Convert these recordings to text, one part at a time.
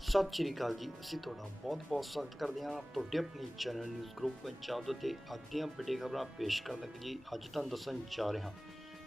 ਸਤਿ ਸ਼੍ਰੀ ਅਕਾਲ ਜੀ। ਅਸੀਂ ਤੁਹਾਡਾ ਬਹੁਤ-ਬਹੁਤ ਸਵਾਗਤ ਕਰਦੇ ਹਾਂ ਤੁਹਾਡੇ ਆਪਣੇ ਚੈਨਲ ਨਿਊਜ਼ ਗਰੁੱਪ ਪੰਜਾਬ ਦੇ ਉੱਤੇ। ਅੱਜ ਦੀਆਂ ਵੱਡੀਆਂ ਖਬਰਾਂ ਪੇਸ਼ ਕਰਨ ਲੱਗੇ ਜੀ। ਅੱਜ ਤੁਹਾਨੂੰ ਦੱਸਣ ਜਾ ਰਹੇ ਹਾਂ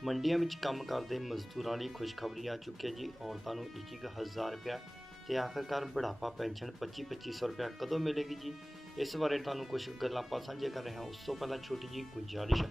ਮੰਡੀਆਂ ਵਿੱਚ ਕੰਮ ਕਰਦੇ ਮਜ਼ਦੂਰਾਂ ਲਈ ਖੁਸ਼ਖਬਰੀ ਆ ਚੁੱਕੀ ਹੈ ਜੀ। ਔਰਤਾਂ ਨੂੰ 21,000 ਰੁਪਇਆ ਤੇ ਆਖਰਕਾਰ ਬੁਢਾਪਾ ਪੈਨਸ਼ਨ 25-2500 ਰੁਪਇਆ ਕਦੋਂ ਮਿਲੇਗੀ ਜੀ? ਇਸ ਬਾਰੇ ਤੁਹਾਨੂੰ ਕੁਝ ਗੱਲਾਂ ਆਪਾਂ ਸਾਂਝੇ ਕਰ ਰਹੇ ਹਾਂ। ਉਸ ਤੋਂ ਪਹਿਲਾਂ ਛੋਟੀ ਜੀ ਗੁਜ਼ਾਰਿਸ਼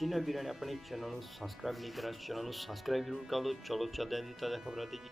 ਜਿਨ੍ਹਾਂ ਵੀਰਾਂ ਨੇ ਆਪਣੇ ਚੈਨਲ ਨੂੰ ਸਬਸਕ੍ਰਾਈਬ ਨਹੀਂ ਕਰਿਆ ਚੈਨਲ ਨੂੰ ਸਬਸਕ੍ਰਾਈਬ ਜ਼ਰੂਰ ਕਰ ਲਓ। ਚਲੋ ਚੱਲਦੇ ਹਾਂ ਜੀ ਤਾਜ਼ਾ ਖਬਰਾਂ ਤੇ ਜੀ।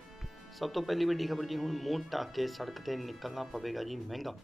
ਸਭ ਤੋਂ ਪਹਿਲੀ ਵੱਡੀ ਖਬਰ ਜੀ, ਹੁਣ ਮੂੰਹ ਢੱਕ ਕੇ ਸੜਕ ਤੇ ਨਿਕਲਣਾ ਪਵੇਗਾ ਜੀ ਮਹਿੰਗਾ।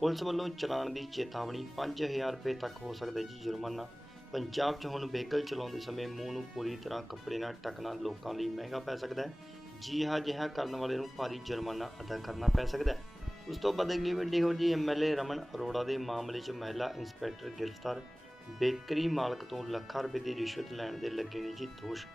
ਪੁਲਿਸ ਵੱਲੋਂ ਚਲਾਨ ਦੀ ਚੇਤਾਵਨੀ 5000 ਰੁਪਏ ਤੱਕ ਹੋ ਸਕਦਾ ਜੀ ਜੁਰਮਾਨਾ। ਪੰਜਾਬ 'ਚ ਹੁਣ ਵਹੀਕਲ ਚਲਾਉਂਦੇ ਸਮੇਂ ਮੂੰਹ ਨੂੰ ਪੂਰੀ ਤਰ੍ਹਾਂ ਕੱਪੜੇ ਨਾਲ ਢੱਕਣਾ ਲੋਕਾਂ ਲਈ ਮਹਿੰਗਾ ਪੈ ਸਕਦਾ ਹੈ। ਜੀ ਹਾਂ ਅਜਿਹਾ ਕਰਨ ਵਾਲੇ ਨੂੰ ਭਾਰੀ ਜੁਰਮਾਨਾ ਅਦਾ ਕਰਨਾ ਪੈ ਸਕਦਾ ਹੈ। ਉਸ ਤੋਂ ਬਾਅਦ ਅਗਲੀ ਵੱਡੀ ਖਬਰ ਜੀ ਐਮਐਲਏ ਰਮਨ ਅਰੋੜਾ ਦੇ ਮਾਮਲੇ 'ਚ ਮਹਿਲਾ ਇੰਸਪੈਕਟਰ ਗ੍ਰਿਫਤਾਰ। ਬੇਕਰੀ ਮਾਲਕ ਤੋਂ ਲੱਖਾਂ ਰੁਪਏ ਦੀ ਰਿਸ਼ਵਤ ਲੈਣ ਦੇ ਲੱਗੇ ਨੇ ਜੀ ਦੋਸ਼।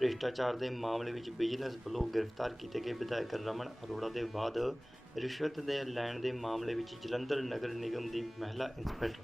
ਭ੍ਰਿਸ਼ਟਾਚਾਰ ਦੇ ਮਾਮਲੇ ਵਿੱਚ ਵਿਜੀਲੈਂਸ ਵੱਲੋਂ ਗ੍ਰਿਫਤਾਰ ਕੀਤੇ ਗਏ ਵਿਧਾਇਕ ਰਮਨ ਅਰੋੜਾ ਦੇ ਬਾਅਦ ਰਿਸ਼ਵਤ ਦੇ ਲੈਣ ਦੇ ਮਾਮਲੇ ਵਿੱਚ ਜਲੰਧਰ ਨਗਰ ਨਿਗਮ ਦੀ ਮਹਿਲਾ ਇੰਸਪੈਕਟਰ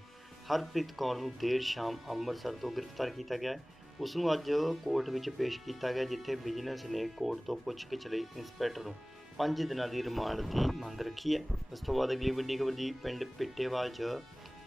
ਹਰਪ੍ਰੀਤ ਕੌਰ ਨੂੰ ਦੇਰ ਸ਼ਾਮ ਅੰਮ੍ਰਿਤਸਰ ਤੋਂ ਗ੍ਰਿਫਤਾਰ ਕੀਤਾ ਗਿਆ ਹੈ। ਉਸ ਨੂੰ ਅੱਜ ਕੋਰਟ ਵਿੱਚ ਪੇਸ਼ ਕੀਤਾ ਗਿਆ, ਜਿੱਥੇ ਵਿਜੀਲੈਂਸ ਨੇ ਕੋਰਟ ਤੋਂ ਪੁੱਛਗਿੱਛ ਲਈ ਇੰਸਪੈਕਟਰ ਨੂੰ 5 ਦਿਨਾਂ ਦੀ ਰਿਮਾਂਡ ਦੀ ਮੰਗ ਰੱਖੀ ਹੈ ਉਸ ਤੋਂ ਬਾਅਦ ਅਗਲੀ ਵੱਡੀ ਖਬਰ ਜੀ, ਪਿੰਡ ਪਿੱਟੇਵਾਲ 'ਚ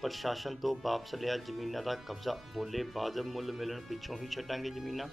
ਪ੍ਰਸ਼ਾਸਨ ਤੋਂ ਵਾਪਸ ਲਿਆ ਜ਼ਮੀਨਾਂ ਦਾ ਕਬਜ਼ਾ ਬੋਲੇ ਬਾਜ਼ਬ ਮੁੱਲ ਮਿਲਣ ਪਿੱਛੋਂ ਹੀ ਛੱਡਾਂਗੇ ਜ਼ਮੀਨਾਂ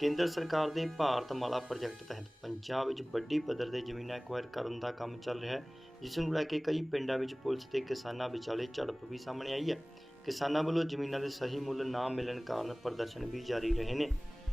ਕੇਂਦਰ ਸਰਕਾਰ ਦੇ ਭਾਰਤ ਮਾਲਾ ਪ੍ਰੋਜੈਕਟ ਤਹਿਤ ਪੰਜਾਬ ਵਿੱਚ ਵੱਡੀ ਪੱਧਰ ਤੇ ਜ਼ਮੀਨਾਂ ਐਕਵਾਇਰ ਕਰਨ ਦਾ ਕੰਮ ਚੱਲ ਰਿਹਾ ਹੈ, ਜਿਸ ਨੂੰ ਲੈ ਕੇ ਕਈ ਪਿੰਡਾਂ ਵਿੱਚ ਪੁਲਿਸ ਤੇ ਕਿਸਾਨਾਂ ਵਿਚਾਲੇ ਝੜਪ ਵੀ ਸਾਹਮਣੇ ਆਈ ਹੈ। ਕਿਸਾਨਾਂ ਵੱਲੋਂ ਜ਼ਮੀਨਾਂ ਦੇ ਸਹੀ ਮੁੱਲ ਨਾ ਮਿਲਣ ਕਾਰਨ ਪ੍ਰਦਰਸ਼ਨ ਵੀ ਜਾਰੀ ਰਹੇ ਨੇ।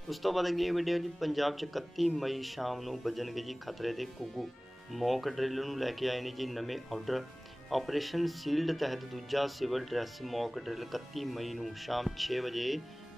ਉਸ ਤੋਂ ਬਾਅਦ ਅਗਲੀ ਵੀਡੀਓ ਜੀ, ਪੰਜਾਬ 'ਚ 31 ਮਈ ਸ਼ਾਮ ਨੂੰ ਵੱਜਣਗੇ ਜੀ ਖਤਰੇ ਦੇ ਕੁੱਗੂ ਮੌਕ ਡਰਿੱਲ ਨੂੰ ਲੈ ਕੇ ਆਏ ਨੇ ਜੀ ਨਵੇਂ ਆਰਡਰ ਆਪਰੇਸ਼ਨ ਸੀਲਡ ਤਹਿਤ ਦੂਜਾ ਸਿਵਲ ਡਰੈਸ ਮੌਕ ਡਰਿੱਲ 31 ਮਈ ਨੂੰ ਸ਼ਾਮ 6 ਵਜੇ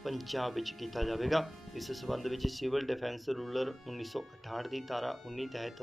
ਪੰਜਾਬ ਵਿੱਚ ਕੀਤਾ ਜਾਵੇਗਾ। ਇਸ ਸਬੰਧ ਵਿੱਚ ਸਿਵਲ ਡਿਫੈਂਸ ਰੂਲਰ 1968 ਦੀ ਧਾਰਾ 19 ਤਹਿਤ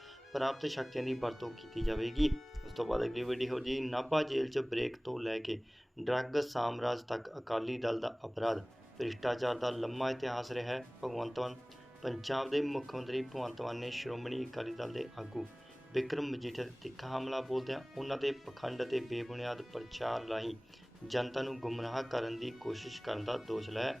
ਪ੍ਰਾਪਤ ਸ਼ਕਤੀਆਂ ਦੀ ਵਰਤੋਂ ਕੀਤੀ ਜਾਵੇਗੀ। ਉਸ ਤੋਂ ਬਾਅਦ ਅਗਲੀ ਵੀਡੀਓ ਜੀ, ਨਾਭਾ ਜੇਲ੍ਹ 'ਚ ਬ੍ਰੇਕ ਤੋਂ ਲੈ ਕੇ ਡਰੱਗ ਸਾਮਰਾਜ ਤੱਕ ਅਕਾਲੀ ਦਲ ਦਾ ਅਪਰਾਧ। ਭ੍ਰਿਸ਼ਟਾਚਾਰ ਦਾ ਲੰਮਾ ਇਤਿਹਾਸ ਰਿਹਾ ਹੈ। ਭਗਵੰਤ ਮਾਨ, ਪੰਜਾਬ ਦੇ ਮੁੱਖ ਮੰਤਰੀ ਭਗਵੰਤ ਮਾਨ ਨੇ ਸ਼੍ਰੋਮਣੀ ਅਕਾਲੀ ਦਲ ਦੇ ਆਗੂ ਵਿਕਰਮ ਮਜੀਠੀਆ ਤੇ ਤਿੱਖਾ ਹਮਲਾ ਬੋਲਦਿਆਂ ਉਹਨਾਂ ਦੇ ਪਖੰਡ ਅਤੇ ਬੇਬੁਨਿਆਦ ਪ੍ਰਚਾਰ ਰਾਹੀਂ ਜਨਤਾ ਨੂੰ ਗੁੰਮਰਾਹ ਕਰਨ ਦੀ ਕੋਸ਼ਿਸ਼ ਕਰਨ ਦਾ ਦੋਸ਼ ਲਾਇਆ।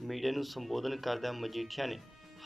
ਮੀਡੀਆ ਨੂੰ ਸੰਬੋਧਨ ਕਰਦਿਆਂ ਮਜੀਠੀਆ ਨੇ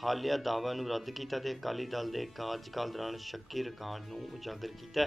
ਹਾਲੀਆ ਦਾਅਵਾ ਨੂੰ ਰੱਦ ਕੀਤਾ ਤੇ ਅਕਾਲੀ ਦਲ ਦੇ ਕਾਰਜਕਾਲ ਦੌਰਾਨ ਸ਼ੱਕੀ ਰਿਕਾਰਡ ਨੂੰ ਉਜਾਗਰ ਕੀਤਾ।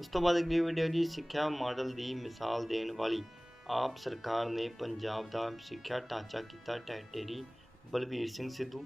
ਉਸ ਤੋਂ ਬਾਅਦ ਅਗਲੀ ਵੀਡੀਓ ਜੀ, ਸਿੱਖਿਆ ਮਾਡਲ ਦੀ ਮਿਸਾਲ ਦੇਣ ਵਾਲੀ ਆਪ ਸਰਕਾਰ ਨੇ ਪੰਜਾਬ ਦਾ ਸਿੱਖਿਆ ਢਾਂਚਾ ਕੀਤਾ ਟੈਟੇਰੀ ਬਲਬੀਰ ਸਿੰਘ ਸਿੱਧੂ।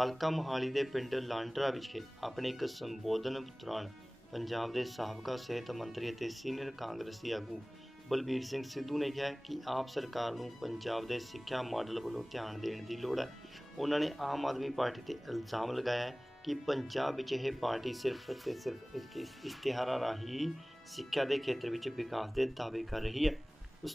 ਹਲਕਾ ਮੋਹਾਲੀ ਦੇ ਪਿੰਡ ਲਾਂਡਰਾ ਵਿਖੇ ਆਪਣੇ ਇੱਕ ਸੰਬੋਧਨ ਦੌਰਾਨ ਪੰਜਾਬ ਦੇ ਸਾਬਕਾ ਸਿਹਤ ਮੰਤਰੀ ਅਤੇ ਸੀਨੀਅਰ ਕਾਂਗਰਸੀ ਆਗੂ ਬਲਬੀਰ ਸਿੰਘ ਸਿੱਧੂ ਨੇ ਕਿਹਾ ਕਿ ਆਪ ਸਰਕਾਰ ਨੂੰ ਪੰਜਾਬ ਦੇ ਸਿੱਖਿਆ ਮਾਡਲ ਵੱਲੋਂ ਧਿਆਨ ਦੇਣ ਦੀ ਲੋੜ ਹੈ। ਉਹਨਾਂ ਨੇ ਆਮ ਆਦਮੀ ਪਾਰਟੀ ਤੇ ਇਲਜ਼ਾਮ ਲਗਾਇਆ ਕਿ ਪੰਜਾਬ ਵਿੱਚ ਇਹ ਪਾਰਟੀ ਸਿਰਫ ਤੇ ਸਿਰਫ ਇਸ਼ਤਿਹਾਰਾਂ ਰਾਹੀਂ ਸਿੱਖਿਆ ਦੇ ਖੇਤਰ ਵਿੱਚ ਵਿਕਾਸ ਦੇ ਦਾਅਵੇ ਕਰ ਰਹੀ ਹੈ। ਉਸ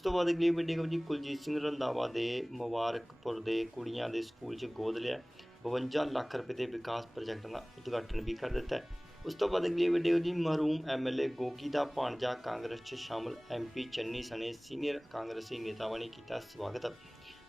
ਤੋਂ ਬਾਅਦ ਅਗਲੀ ਵੱਡੀ ਖਬਰ ਜੀ ਕੁਲਜੀਤ ਸਿੰਘ ਰੰਧਾਵਾ ਦੇ ਮੁਬਾਰਕਪੁਰ ਦੇ ਕੁੜੀਆਂ ਦੇ ਸਕੂਲ 'ਚ ਗੋਦ ਲਿਆ। 52 ਲੱਖ ਰੁਪਏ ਦੇ ਵਿਕਾਸ ਪ੍ਰੋਜੈਕਟ ਦਾ ਉਦਘਾਟਨ ਵੀ ਕਰ ਦਿੱਤਾ ਹੈ। ਉਸ ਤੋਂ ਬਾਅਦ ਅਗਲੀ ਵੀਡੀਓ ਜੀ ਮਰਹੂਮ ਐਮਐਲਏ ਗੋਗੀ ਦਾ ਭਾਣਜਾ ਕਾਂਗਰਸ 'ਚ ਸ਼ਾਮਲ ਐਮਪੀ ਚੰਨੀ ਸਣੇ ਸੀਨੀਅਰ ਕਾਂਗਰਸੀ ਨੇਤਾਵਾਂ ਨੇ ਕੀਤਾ ਸਵਾਗਤ।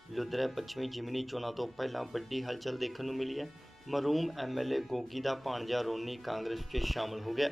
ਲੁਧਿਆਣਾ ਪੱਛਮੀ ਜਿਮਨੀ ਚੋਣਾਂ ਤੋਂ ਪਹਿਲਾਂ ਵੱਡੀ ਹਲਚਲ ਦੇਖਣ ਨੂੰ ਮਿਲੀ ਹੈ। ਮਰਹੂਮ ਐਮਐਲਏ ਗੋਗੀ ਦਾ ਭਾਣਜਾ ਰੋਨੀ ਕਾਂਗਰਸ 'ਚ ਸ਼ਾਮਲ ਹੋ ਗਿਆ।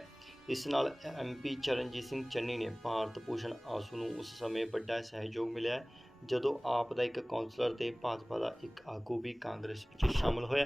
ਇਸ ਨਾਲ ਐਮਪੀ ਚਰਨਜੀਤ ਸਿੰਘ ਚੰਨੀ ਨੇ ਭਾਰਤ ਭੂਸ਼ਣ ਆਸੂ ਨੂੰ ਉਸ ਸਮੇਂ ਵੱਡਾ ਸਹਿਯੋਗ ਮਿਲਿਆ ਜਦੋਂ ਆਪ ਦਾ ਇੱਕ ਕੌਂਸਲਰ ਤੇ ਭਾਜਪਾ ਦਾ ਇੱਕ ਆਗੂ ਵੀ ਕਾਂਗਰਸ ਵਿੱਚ ਸ਼ਾਮਲ ਹੋਇਆ।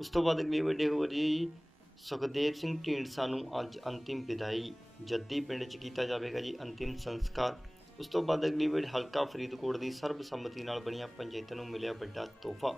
ਉਸ ਤੋਂ ਬਾਅਦ ਅਗਲੀ ਵੀਡੀਓ ਹੋ ਜੀ ਸੁਖਦੇਵ ਸਿੰਘ ਢੀਂਡਸਾ ਨੂੰ ਅੱਜ ਅੰਤਿਮ ਵਿਦਾਈ ਜੱਦੀ ਪਿੰਡ 'ਚ ਕੀਤਾ ਜਾਵੇਗਾ ਜੀ, ਅੰਤਿਮ ਸੰਸਕਾਰ। ਉਸ ਤੋਂ ਬਾਅਦ ਅਗਲੀ ਵੀਡੀਓ ਹਲਕਾ ਫਰੀਦਕੋਟ ਦੀ ਸਰਬਸੰਮਤੀ ਨਾਲ ਬਣੀਆਂ ਪੰਚਾਇਤਾਂ ਨੂੰ ਮਿਲਿਆ ਵੱਡਾ ਤੋਹਫਾ।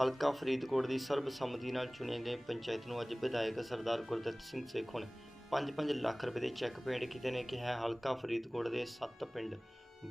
ਹਲਕਾ ਫਰੀਦਕੋਟ ਦੀ ਸਰਬਸੰਮਤੀ ਨਾਲ ਚੁਣੇ ਗਏ ਪੰਚਾਇਤ ਨੂੰ ਅੱਜ ਵਿਧਾਇਕ ਸਰਦਾਰ ਗੁਰਦੱਤ ਸਿੰਘ ਸੇਖੋਂ ਨੇ 5-5 ਲੱਖ ਰੁਪਏ ਦੇ ਚੈੱਕ ਭੇਂਟ ਕੀਤੇ ਨੇ, ਕਿਹਾ ਹੈ, ਹਲਕਾ ਫਰੀਦਕੋਟ ਦੇ 7 ਪਿੰਡ,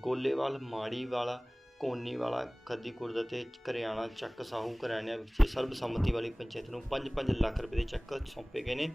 ਗੋਲੇਵਾਲ, ਮਾੜੀਵਾਲਾ ਕੋਨੀਵਾਲਾ ਖੱਦੀਕੁਰਦ ਅਤੇ ਕਰਿਆਣਾ ਚੱਕ ਸਾਹੂ ਕਰਿਆਣਾ ਵਿੱਚ ਸਰਬਸੰਮਤੀ ਵਾਲੀ ਪੰਚਾਇਤ ਨੂੰ 5-5 ਲੱਖ ਰੁਪਏ ਦੇ ਚੈੱਕ ਸੌਂਪੇ ਗਏ ਨੇ।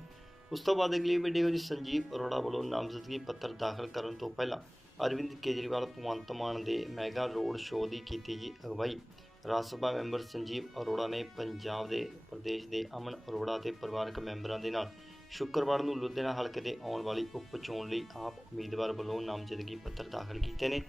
ਉਸ ਤੋਂ ਬਾਅਦ ਅਗਲੀ ਵੀਡੀਓ ਜੀ ਸੰਜੀਵ ਅਰੋੜਾ ਵੱਲੋਂ ਨਾਮਜ਼ਦਗੀ ਪੱਤਰ ਦਾਖਲ ਕਰਨ ਤੋਂ ਪਹਿਲਾਂ ਅਰਵਿੰਦ ਕੇਜਰੀਵਾਲ, ਭਗਵੰਤ ਮਾਨ ਦੇ ਮੈਗਾ ਰੋਡ ਸ਼ੋਅ ਦੀ ਕੀਤੀ ਜੀ ਅਗਵਾਈ। ਰਾਜ ਸਭਾ ਮੈਂਬਰ ਸੰਜੀਵ ਅਰੋੜਾ ਨੇ ਪੰਜਾਬ ਦੇ ਪ੍ਰਦੇਸ਼ ਦੇ ਅਮਨ ਅਰੋੜਾ ਤੇ ਪਰਿਵਾਰਕ ਮੈਂਬਰਾਂ ਦੇ ਨਾਲ ਸ਼ੁੱਕਰਵਾਰ ਨੂੰ ਲੁਧਿਆਣਾ ਹਲਕੇ ਦੇ ਆਉਣ ਵਾਲੀ ਉਪ ਚੋਣ ਲਈ ਆਪ ਉਮੀਦਵਾਰ ਵੱਲੋਂ ਨਾਮਜ਼ਦਗੀ ਪੱਤਰ ਦਾਖਲ ਕੀਤੇ ਨੇ।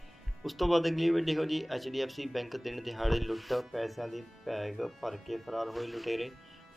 ਉਸ ਤੋਂ ਬਾਅਦ ਅਗਲੀ ਵੀਡੀਓ ਜੀ HDFC ਬੈਂਕ ਦਿਨ ਦਿਹਾੜੇ ਲੁੱਟ ਪੈਸਿਆਂ ਦੀ ਬੈਗ ਭਰ ਕੇ ਫਰਾਰ ਹੋਏ ਲੁਟੇਰੇ।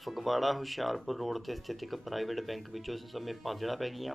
ਫਗਵਾੜਾ, ਹੁਸ਼ਿਆਰਪੁਰ ਰੋਡ ਤੇ ਸਥਿਤ ਇੱਕ ਪ੍ਰਾਈਵੇਟ ਬੈਂਕ ਵਿੱਚੋਂ ਉਸ ਸਮੇਂ ਭਾਜੜਾ ਪੈ ਗਈਆਂ।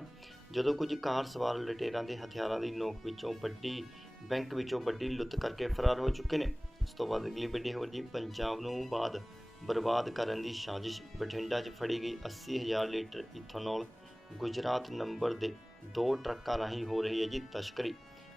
ਜਦੋਂ ਕੁਝ ਕਾਰ ਸਵਾਰ ਲੁਟੇਰਾਂ ਦੇ ਹਥਿਆਰਾਂ ਦੀ ਨੋਕ ਵਿੱਚੋਂ ਵੱਡੀ, ਬੈਂਕ ਵਿੱਚੋਂ ਵੱਡੀ ਲੁੱਟ ਕਰਕੇ ਫਰਾਰ ਹੋ ਚੁੱਕੇ ਨੇ। ਉਸ ਤੋਂ ਬਾਅਦ ਅਗਲੀ ਵੀਡੀਓ ਜੀ, ਪੰਜਾਬ ਨੂੰ ਬਾਅਦ ਬਰਬਾਦ ਕਰਨ ਦੀ ਸਾਜ਼ਿਸ਼ ਬਠਿੰਡਾ 'ਚ ਫੜੀ ਗਈ 80000 ਲੀਟਰ ਇਥਨੋਲ। ਗੁਜਰਾਤ ਨੰਬਰ ਦੇ ਦੋ ਟਰੱਕਾਂ ਰਾਹੀਂ ਹੋ ਰਹੀ ਹੈ ਜੀ ਤਸਕਰੀ।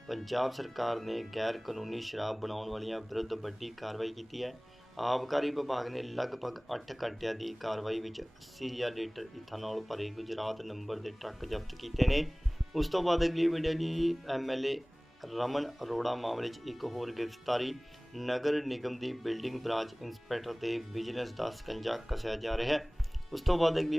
ਪੰਜਾਬ ਸਰਕਾਰ ਨੇ ਗੈਰ ਕਾਨੂੰਨੀ ਸ਼ਰਾਬ ਬਣਾਉਣ ਵਾਲਿਆਂ ਵਿਰੁੱਧ ਵੱਡੀ ਕਾਰਵਾਈ ਕੀਤੀ ਹੈ। ਆਬਕਾਰੀ ਵਿਭਾਗ ਨੇ ਲਗਭਗ 8 ਘੰਟਿਆਂ ਦੀ ਕਾਰਵਾਈ ਵਿੱਚ 80000 ਲੀਟਰ ਇਥਾਨੋਲ ਭਰੇ ਗੁਜਰਾਤ ਨੰਬਰ ਦੇ ਟਰੱਕ ਜ਼ਬਤ ਕੀਤੇ ਨੇ। ਉਸ ਤੋਂ ਬਾਅਦ ਅਗਲੀ ਵੀਡੀਓ ਜੀ ਐਮਐਲਏ ਰਮਨ ਅਰੋੜਾ ਮਾਮਲੇ 'ਚ ਇੱਕ ਹੋਰ ਗ੍ਰਿਫਤਾਰੀ। ਨਗਰ ਨਿਗਮ ਦੀ ਬਿਲਡਿੰਗ ਬ੍ਰਾਂਚ ਇੰਸਪੈਕਟਰ ਤੇ ਵਿਜੀਲੈਂਸ ਦਾ ਸਕੰਜਾ ਕੱਸਿਆ ਜਾ ਰਿਹਾ ਹੈ। ਉਸ ਤੋਂ ਬਾਅਦ ਅਗਲੀ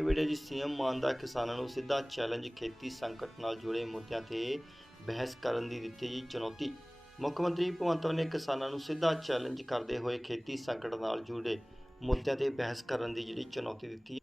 ਵੀਡੀਓ ਜੀ ਸੀਐਮ ਮਾਨ ਦਾ ਕਿਸਾਨਾਂ ਨੂੰ ਸਿੱਧਾ ਚੈਲੰਜ ਖੇਤੀ ਸੰਕਟ ਨਾਲ ਜੁੜੇ ਮੁੱਦਿਆਂ ਤੇ ਬਹਿਸ ਕਰਨ ਦੀ ਦਿੱਤੀ ਜੀ ਚੁਣੌਤੀ। ਮੁੱਖ ਮੰਤਰੀ ਭਗਵੰਤ ਮਾਨ ਨੇ ਕਿਸਾਨਾਂ ਨੂੰ ਸਿੱਧਾ ਚੈਲੰਜ ਕਰਦੇ ਹੋਏ ਖੇਤੀ ਸੰਕਟ ਨਾਲ ਜੁੜੇ ਮੁੱਦਿਆਂ ਤੇ ਬਹਿਸ ਕਰਨ ਦੀ ਜਿਹੜੀ ਚੁਣੌਤੀ ਦਿੱਤੀ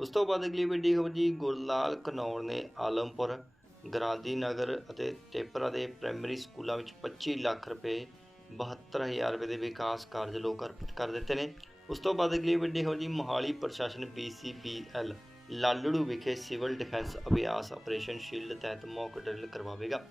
ਉਸ ਤੋਂ ਬਾਅਦ ਅਗਲੀ ਵੱਡੀ ਖਬਰ ਜੀ ਗੁਰਲਾਲ ਘਨੌਰ ਨੇ ਆਲਮਪੁਰ, ਗਰਾਦੀ ਨਗਰ ਅਤੇ ਟੇਪਰਾ ਦੇ ਪ੍ਰਾਇਮਰੀ ਸਕੂਲਾਂ ਵਿੱਚ 25 ਲੱਖ ਰੁਪਏ 72000 ਰੁਪਏ ਦੇ ਵਿਕਾਸ ਕਾਰਜ ਲੋਕ ਅਰਪਿਤ ਕਰ ਦਿੱਤੇ ਨੇ। ਉਸ ਤੋਂ ਬਾਅਦ ਅਗਲੀ ਵੱਡੀ ਹੋ ਜੀ, ਮੋਹਾਲੀ ਪ੍ਰਸ਼ਾਸਨ BCBL ਲਾਲੜੂ ਵਿਖੇ ਸਿਵਲ ਡਿਫੈਂਸ ਅਭਿਆਸ ਆਪਰੇਸ਼ਨ ਸ਼ੀਲਡ ਤਹਿਤ ਮੌਕ ਡਰਿਲ ਕਰਵਾਵੇਗਾ।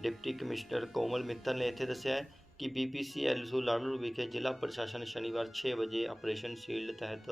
ਡਿਪਟੀ ਕਮਿਸ਼ਨਰ ਕੋਮਲ ਮਿੱਤਲ ਨੇ ਇੱਥੇ ਦੱਸਿਆ ਹੈ ਕਿ BPCL ਸੂ ਲਾਲੜੂ ਵਿਖੇ ਜ਼ਿਲ੍ਹਾ ਪ੍ਰਸ਼ਾਸਨ ਸ਼ਨੀਵਾਰ 6 ਵਜੇ ਆਪਰੇਸ਼ਨ ਸ਼ੀਲਡ ਤਹਿਤ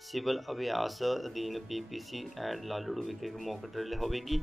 ਸਿਵਲ ਅਭਿਆਸ ਅਧੀਨ BPC ਐਂਡ ਲਾਲੜੂ ਵਿਖੇ ਮੌਕ ਡਰਿਲ ਹੋਵੇਗੀ।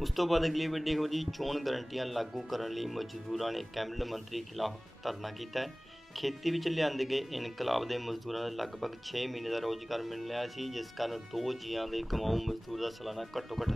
ਉਸ ਤੋਂ ਬਾਅਦ ਅਗਲੀ ਵੱਡੀ ਹੋ ਜੀ, ਚੋਣ ਗਰੰਟੀਆਂ ਲਾਗੂ ਕਰਨ ਲਈ ਮਜ਼ਦੂਰਾਂ ਨੇ ਕੈਬਨਿਟ ਮੰਤਰੀ ਖਿਲਾਫ ਧਰਨਾ ਕੀਤਾ ਹੈ। ਖੇਤੀ ਵਿੱਚ ਲਿਆਂਦੇ ਗਏ ਇਨਕਲਾਬ ਦੇ ਮਜ਼ਦੂਰਾਂ ਦਾ ਲਗਭਗ 6 ਮਹੀਨੇ ਦਾ ਰੋਜ਼ਗਾਰ ਰਿਹਾ ਸੀ, ਜਿਸ ਕਾਰਨ ਦੋ ਜੀਆਂ ਦੇ ਕਮਾਊ ਮਜ਼ਦੂਰ ਦਾ ਸਾਲਾਨਾ ਘੱਟੋ-ਘੱਟ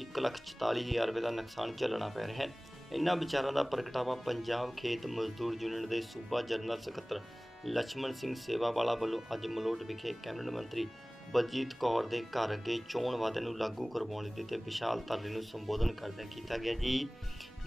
144000 ਰੁਪਏ ਦਾ ਨੁਕਸਾਨ ਝੱਲਣਾ ਪੈ ਰਿਹਾ ਹੈ। ਇਨ੍ਹਾਂ ਵਿਚਾਰਾਂ ਦਾ ਪ੍ਰਗਟਾਵਾ ਪੰਜਾਬ ਖੇਤ ਮਜ਼ਦੂਰ ਯੂਨੀਅਨ ਦੇ ਸੂਬਾ ਜਨਰਲ ਸਕੱਤਰ ਲక్ష్మణ ਸਿੰਘ ਸੇਵਾਵਾਲਾ ਵੱਲੋਂ ਅੱਜ ਮਲੋਟ ਵਿਖੇ ਕੈਬਨਿਟ ਮੰਤਰੀ ਬਲਜੀਤ ਕੌਰ ਦੇ ਘਰ ਅੱਗੇ ਚੋਣ ਵਾਅਦੇ ਨੂੰ ਲਾਗੂ ਕਰਵਾਉਣ ਲਈ ਦਿੱਤੇ ਵਿਸ਼ਾਲ ਧਰਨੇ ਨੂੰ ਸੰਬੋਧਨ ਕਰਦਿਆਂ ਕੀਤਾ ਗਿਆ ਜੀ।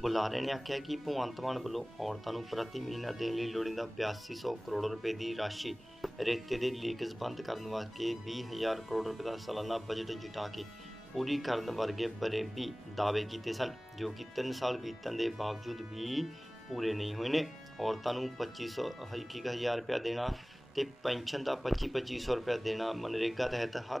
ਬੁਲਾਰੇ ਨੇ ਆਖਿਆ ਕਿ ਭਗਵੰਤ ਮਾਨ ਵੱਲੋਂ ਔਰਤਾਂ ਨੂੰ ਪ੍ਰਤੀ ਮਹੀਨਾ ਦੇਣ ਲਈ ਲੋੜੀਂਦਾ 8200 ਕਰੋੜ ਰੁਪਏ ਦੀ ਰਾਸ਼ੀ ਰੇਤੇ ਦੇ ਲੀਕੇਜ ਬੰਦ ਕਰਨ ਵਾਸਤੇ 20000 ਕਰੋੜ ਰੁਪਏ ਦਾ ਸਾਲਾਨਾ ਬਜਟ ਜੁਟਾ ਕੇ ਪੂਰੀ ਕਰਨ ਵਰਗੇ ਬਰੇਬੀ ਦਾਅਵੇ ਕੀਤੇ ਸਨ, ਜੋ ਕਿ 3 ਸਾਲ ਬੀਤਣ ਦੇ ਬਾਵਜੂਦ ਵੀ ਪੂਰੇ ਨਹੀਂ ਹੋਏ ਨੇ। ਔਰਤਾਂ ਨੂੰ 2500 21000 ਰੁਪਏ ਦੇਣਾ ਤੇ ਪੈਨਸ਼ਨ ਦਾ 25 2500 ਰੁਪਏ ਦੇਣਾ ਮਨਰੇਗਾ ਤਹਿਤ ਹਰ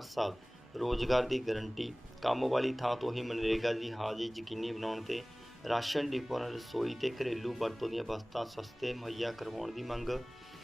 ਸਾਲ। ਰੋਜ਼ਗਾਰ ਦੀ ਗਾਰੰਟੀ। ਕੰਮ ਵਾਲੀ ਥਾਂ ਤੋਂ ਹੀ ਮਨਰੇਗਾ ਦੀ ਹਾਜ਼ਰੀ ਯਕੀਨੀ ਬਣਾਉਣ ਤੇ ਰਾਸ਼ਨ ਡਿਪੂਆਂ ਨਾਲ ਰਸੋਈ ਤੇ ਘਰੇਲੂ ਵਰਤੋਂ ਦੀਆਂ ਵਸਤਾਂ ਸਸਤੇ ਮੁਹੱਈਆ ਕਰਵਾਉਣ ਦੀ ਮੰਗ।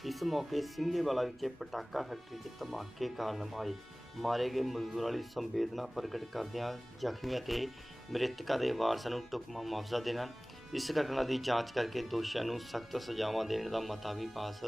ਇਸ ਮੌਕੇ ਸਿੰਘੇਵਾਲਾ ਵਿਖੇ ਪਟਾਕਾ ਫੈਕਟਰੀ 'ਚ ਧਮਾਕੇ ਕਾਰਨ ਆਏ ਮਾਰੇ ਗਏ ਮਜ਼ਦੂਰਾਂ ਲਈ ਸੰਵੇਦਨਾ ਪ੍ਰਗਟ ਕਰਦਿਆਂ ਜ਼ਖਮੀਆਂ ਤੇ ਮ੍ਰਿਤਕਾਂ ਦੇ ਵਾਰਸਾਂ ਨੂੰ ਟੁਕਮਾ ਮੁਆਵਜ਼ਾ ਦੇਣਾ। ਇਸ ਘਟਨਾ ਦੀ ਜਾਂਚ ਕਰਕੇ ਦੋਸ਼ੀਆਂ ਨੂੰ ਸਖਤ ਸਜ਼ਾਵਾਂ ਦੇਣ ਦਾ ਮਤਾ ਵੀ ਪਾਸ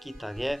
ਕੀਤਾ ਗਿਆ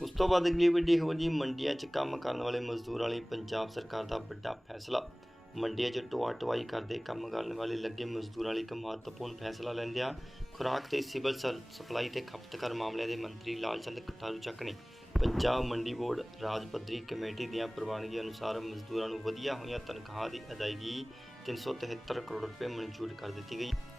ਉਸ ਤੋਂ ਬਾਅਦ ਅਗਲੀ ਵੱਡੀ ਖਬਰ ਜੀ, ਮੰਡੀਆਂ 'ਚ ਕੰਮ ਕਰਨ ਵਾਲੇ ਮਜ਼ਦੂਰਾਂ ਲਈ ਪੰਜਾਬ ਸਰਕਾਰ ਦਾ ਵੱਡਾ ਫੈਸਲਾ। ਮੰਡੀਆਂ 'ਚ ਢੋਆ ਢੁਆਈ ਕਰਦੇ ਕੰਮ ਕਰਨ ਵਾਲੇ ਲੱਗੇ ਮਜ਼ਦੂਰਾਂ ਲਈ ਇੱਕ ਮਹੱਤਵਪੂਰਨ ਫੈਸਲਾ ਲੈਂਦਿਆਂ ਖੁਰਾਕ ਤੇ ਸਿਵਲ ਸ- ਸਪਲਾਈ ਤੇ ਖਪਤਕਾਰ ਮਾਮਲਿਆਂ ਦੇ ਮੰਤਰੀ ਲਾਲਚੰਦ ਕਟਾਰੂ ਚੱਕ ਨੇ। ਪੰਜਾਬ ਮੰਡੀ ਬੋਰਡ ਰਾਜ ਪੱਧਰੀ ਕਮੇਟੀ ਦੀਆਂ ਪ੍ਰਵਾਨਗੀ ਅਨੁਸਾਰ ਮਜ਼ਦੂਰਾਂ ਨੂੰ ਵਧੀਆ ਹੋਈਆਂ ਤਨਖਾਹਾਂ ਦੀ ਅਦਾਇਗੀ 373 ਕਰੋੜ ਰੁਪਏ ਮਨਜ਼ੂਰ ਕਰ ਦਿੱਤੀ ਗਈ।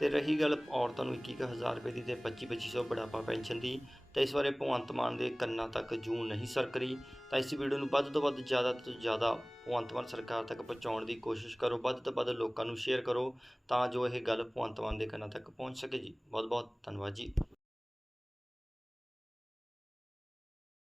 ਤੇ ਰਹੀ ਗੱਲ ਔਰਤਾਂ ਨੂੰ 21000 ਰੁਪਏ ਦੀ ਤੇ 25-2500 ਬੁਢਾਪਾ ਪੈਨਸ਼ਨ ਦੀ, ਤਾਂ ਇਸ ਬਾਰੇ ਭਗਵੰਤ ਮਾਨ ਦੇ ਕੰਨਾਂ ਤੱਕ ਜੂੰ ਨਹੀਂ ਸਰਕਰੀ। ਤਾਂ ਇਸ ਵੀਡੀਓ ਨੂੰ ਵੱਧ ਤੋਂ ਵੱਧ ਜ਼ਿਆਦਾ ਤੋਂ ਜ਼ਿਆਦਾ ਭਗਵੰਤ ਮਾਨ ਸਰਕਾਰ ਤੱਕ ਪਹੁੰਚਾਉਣ ਦੀ ਕੋਸ਼ਿਸ਼ ਕਰੋ, ਵੱਧ ਤੋਂ ਵੱਧ ਲੋਕਾਂ ਨੂੰ ਸ਼ੇਅਰ ਕਰੋ, ਤਾਂ ਜੋ ਇਹ ਗੱਲ ਭਗਵੰਤ ਮਾਨ ਦੇ ਕੰਨਾਂ ਤੱਕ ਪਹੁੰਚ ਸਕੇ ਜੀ। ਬਹੁਤ ਬਹੁਤ ਧੰਨਵਾਦ ਜੀ।